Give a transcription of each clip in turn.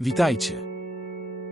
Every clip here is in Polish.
Witajcie.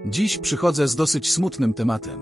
Dziś przychodzę z dosyć smutnym tematem.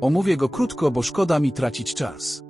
Omówię go krótko, bo szkoda mi tracić czas.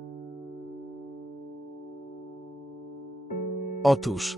Otóż,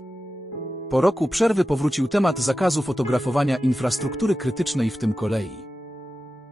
po roku przerwy powrócił temat zakazu fotografowania infrastruktury krytycznej, w tym kolei.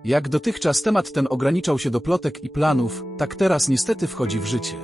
Jak dotychczas temat ten ograniczał się do plotek i planów, tak teraz niestety wchodzi w życie.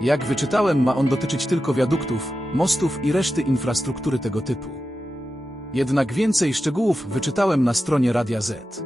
Jak wyczytałem, ma on dotyczyć tylko wiaduktów, mostów i reszty infrastruktury tego typu. Jednak więcej szczegółów wyczytałem na stronie Radia Z.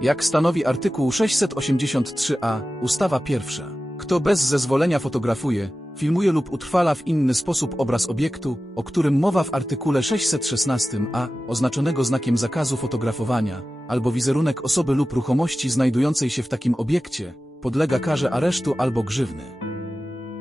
Jak stanowi artykuł 683a, ustawa pierwsza. Kto bez zezwolenia fotografuje, filmuje lub utrwala w inny sposób obraz obiektu, o którym mowa w artykule 616a, oznaczonego znakiem zakazu fotografowania, albo wizerunek osoby lub ruchomości znajdującej się w takim obiekcie, podlega karze aresztu albo grzywny.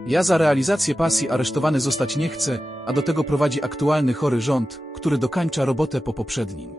Ja za realizację pasji aresztowany zostać nie chcę, a do tego prowadzi aktualny chory rząd, który dokańcza robotę po poprzednim.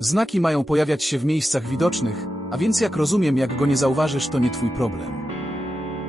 Znaki mają pojawiać się w miejscach widocznych, a więc jak rozumiem, jak go nie zauważysz, to nie twój problem.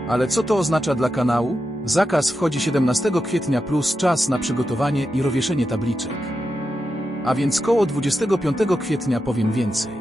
Ale co to oznacza dla kanału? Zakaz wchodzi 17 kwietnia plus czas na przygotowanie i rowieszenie tabliczek. A więc koło 25 kwietnia powiem więcej.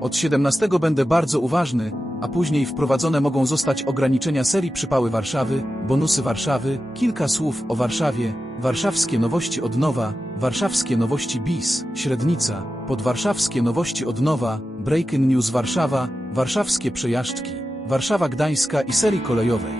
Od 17 będę bardzo uważny, a później wprowadzone mogą zostać ograniczenia serii Przypały Warszawy, Bonusy Warszawy, kilka słów o Warszawie, Warszawskie Nowości od Nowa, Warszawskie Nowości BIS, Średnica, Podwarszawskie Nowości od Nowa, Breaking News Warszawa, Warszawskie Przejażdżki, Warszawa Gdańska i serii kolejowej.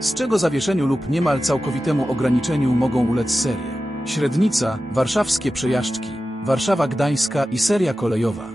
Z czego zawieszeniu lub niemal całkowitemu ograniczeniu mogą ulec serie Średnica, Warszawskie Przejażdżki, Warszawa Gdańska i seria kolejowa.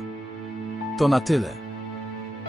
To na tyle.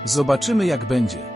Zobaczymy jak będzie.